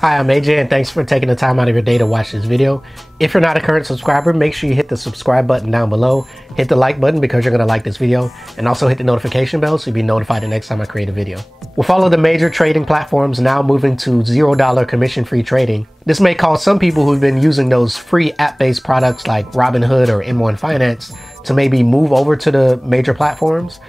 Hi, I'm AJ and thanks for taking the time out of your day to watch this video. If you're not a current subscriber, make sure you hit the subscribe button down below, hit the like button because you're gonna like this video, and also hit the notification bell so you'll be notified the next time I create a video. With all of the major trading platforms now moving to $0 commission-free trading, this may cause some people who've been using those free app-based products like Robinhood or M1 Finance to maybe move over to the major platforms,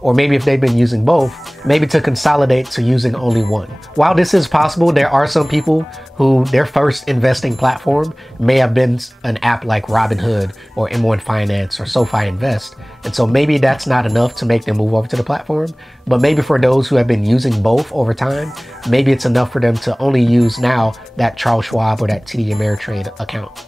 or maybe if they've been using both, maybe to consolidate to using only one. While this is possible, there are some people who their first investing platform may have been an app like Robinhood or M1 Finance or SoFi Invest. And so maybe that's not enough to make them move over to the platform. But maybe for those who have been using both over time, maybe it's enough for them to only use now that Charles Schwab or that TD Ameritrade account.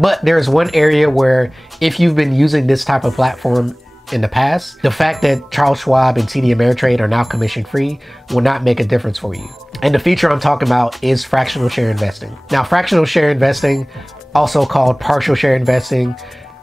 But there's one area where if you've been using this type of platform in the past, the fact that Charles Schwab and TD Ameritrade are now commission free will not make a difference for you. And the feature I'm talking about is fractional share investing. Now, fractional share investing, also called partial share investing,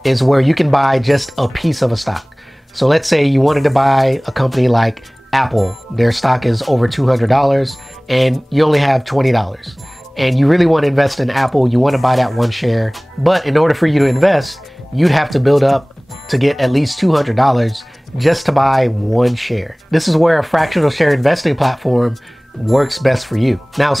is where you can buy just a piece of a stock. So let's say you wanted to buy a company like Apple, their stock is over $200 and you only have $20 and you really want to invest in Apple, you want to buy that one share. But in order for you to invest, you'd have to build up to get at least $200 just to buy one share. This is where a fractional share investing platform works best for you. Now, as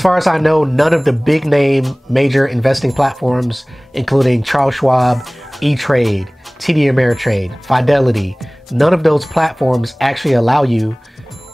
far as I know, none of the big name major investing platforms, including Charles Schwab, E-Trade, TD Ameritrade, Fidelity, none of those platforms actually allow you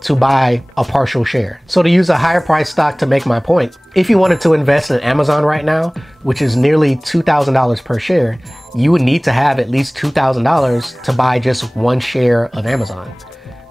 to buy a partial share. So to use a higher price stock to make my point, if you wanted to invest in Amazon right now, which is nearly $2,000 per share, you would need to have at least $2,000 to buy just one share of Amazon.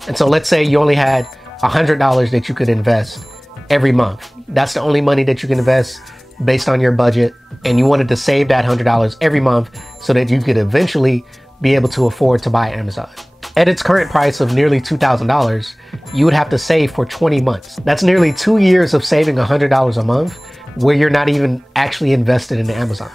And so let's say you only had $100 that you could invest every month. That's the only money that you can invest based on your budget. And you wanted to save that $100 every month so that you could eventually be able to afford to buy Amazon. At its current price of nearly $2,000, you would have to save for 20 months. That's nearly two years of saving $100 a month where you're not even actually invested in Amazon.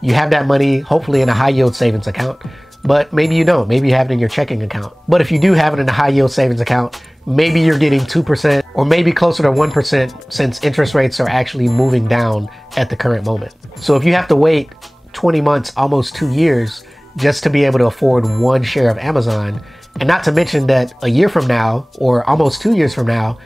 You have that money hopefully in a high yield savings account, but maybe you don't. Maybe you have it in your checking account. But if you do have it in a high yield savings account, maybe you're getting 2% or maybe closer to 1% since interest rates are actually moving down at the current moment. So if you have to wait 20 months, almost two years, just to be able to afford one share of Amazon, and not to mention that a year from now, or almost two years from now,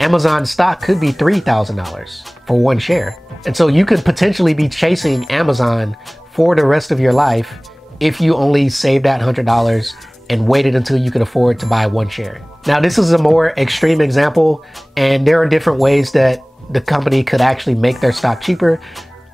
Amazon stock could be $3,000 for one share. And so you could potentially be chasing Amazon for the rest of your life if you only saved that $100 and waited until you could afford to buy one share. Now, this is a more extreme example, and there are different ways that the company could actually make their stock cheaper.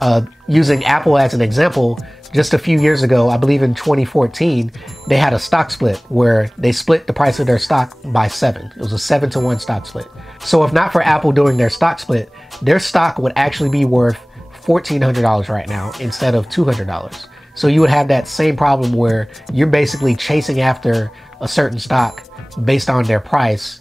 Uh, using Apple as an example, just a few years ago, I believe in 2014, they had a stock split where they split the price of their stock by seven. It was a seven to one stock split. So if not for Apple doing their stock split, their stock would actually be worth $1,400 right now instead of $200. So you would have that same problem where you're basically chasing after a certain stock based on their price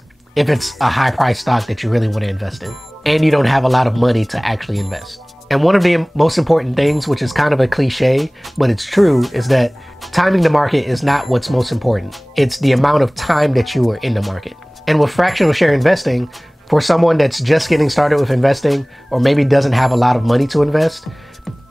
if it's a high price stock that you really want to invest in and you don't have a lot of money to actually invest. And one of the most important things, which is kind of a cliche, but it's true, is that timing the market is not what's most important. It's the amount of time that you are in the market. And with fractional share investing, for someone that's just getting started with investing or maybe doesn't have a lot of money to invest,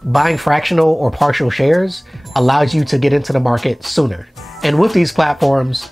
buying fractional or partial shares allows you to get into the market sooner. And with these platforms,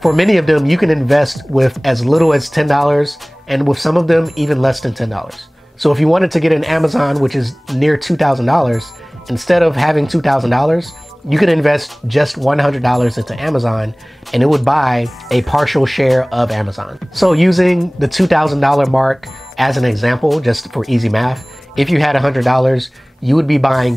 for many of them, you can invest with as little as $10 and with some of them, even less than $10. So if you wanted to get an Amazon, which is near $2,000, instead of having $2,000, you could invest just $100 into Amazon and it would buy a partial share of Amazon. So using the $2,000 mark as an example, just for easy math, if you had $100, you would be buying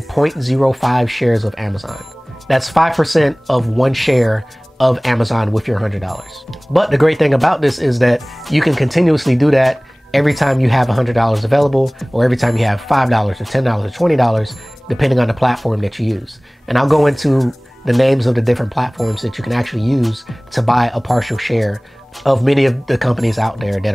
0.05 shares of Amazon. That's 5% of one share of Amazon with your $100. But the great thing about this is that you can continuously do that every time you have $100 available or every time you have $5 or $10 or $20, depending on the platform that you use. And I'll go into the names of the different platforms that you can actually use to buy a partial share of many of the companies out there that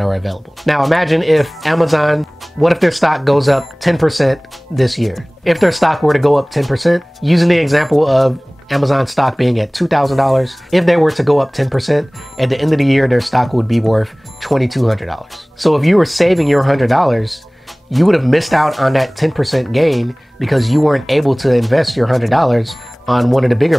are available. Now imagine if Amazon, what if their stock goes up 10% this year? If their stock were to go up 10%, using the example of Amazon stock being at $2,000, if they were to go up 10%, at the end of the year, their stock would be worth $2,200. So if you were saving your $100, you would have missed out on that 10% gain because you weren't able to invest your $100 on one of the bigger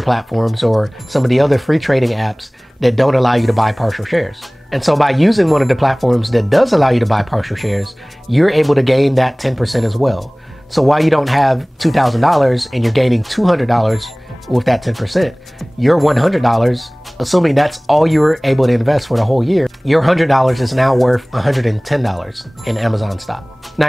platforms or some of the other free trading apps that don't allow you to buy partial shares. And so by using one of the platforms that does allow you to buy partial shares, you're able to gain that 10% as well. So while you don't have $2,000 and you're gaining $200 with that 10%, your $100, assuming that's all you were able to invest for the whole year, your $100 is now worth $110 in Amazon stock. Now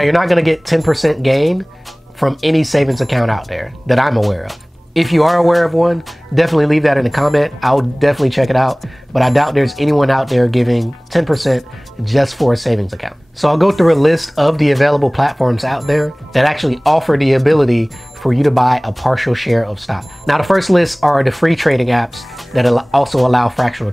you're not gonna get 10% gain from any savings account out there that I'm aware of. If you are aware of one, definitely leave that in the comment. I'll definitely check it out. But I doubt there's anyone out there giving 10% just for a savings account. So I'll go through a list of the available platforms out there that actually offer the ability for you to buy a partial share of stock. Now, the first list are the free trading apps that also allow fractional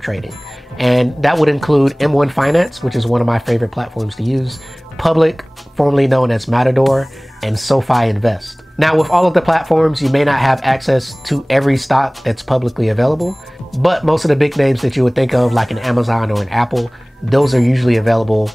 trading. And that would include M1 Finance, which is one of my favorite platforms to use, Public, formerly known as Matador, and SoFi Invest. Now, with all of the platforms, you may not have access to every stock that's publicly available, but most of the big names that you would think of, like an Amazon or an Apple, those are usually available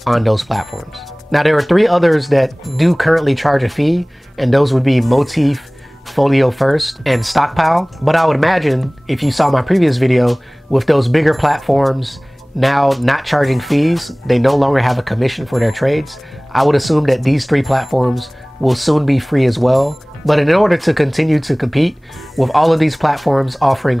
on those platforms. Now, there are three others that do currently charge a fee, and those would be Motif, Folio First, and Stockpile. But I would imagine if you saw my previous video, with those bigger platforms now not charging fees, they no longer have a commission for their trades. I would assume that these three platforms will soon be free as well. But in order to continue to compete with all of these platforms offering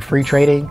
free trading,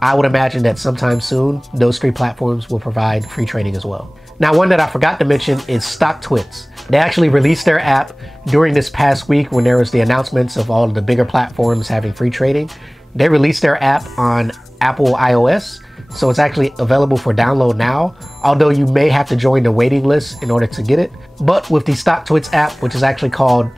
I would imagine that sometime soon, those three platforms will provide free trading as well. Now, one that I forgot to mention is StockTwits. They actually released their app during this past week when there was the announcements of all of the bigger platforms having free trading. They released their app on Apple iOS so it's actually available for download now, although you may have to join the waiting list in order to get it. But with the StockTwits app, which is actually called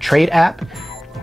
Trade App,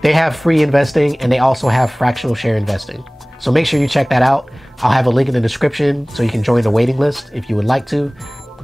they have free investing and they also have fractional share investing. So make sure you check that out. I'll have a link in the description so you can join the waiting list if you would like to.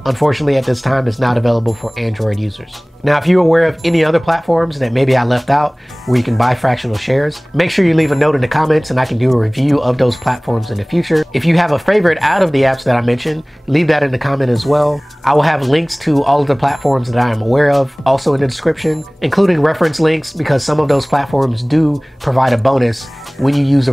Unfortunately, at this time, it's not available for Android users. Now, if you're aware of any other platforms that maybe I left out where you can buy fractional shares, make sure you leave a note in the comments and I can do a review of those platforms in the future. If you have a favorite out of the apps that I mentioned, leave that in the comment as well. I will have links to all of the platforms that I am aware of also in the description, including reference links because some of those platforms do provide a bonus when you use a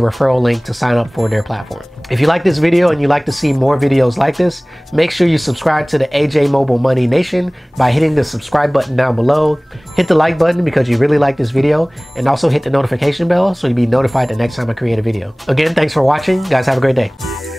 referral link to sign up for their platform. If you like this video and you like to see more videos like this, make sure you subscribe to the AJ Mobile Money Nation by hitting the subscribe button down below. Hit the like button because you really like this video and also hit the notification bell so you'll be notified the next time I create a video. Again, thanks for watching. Guys, have a great day.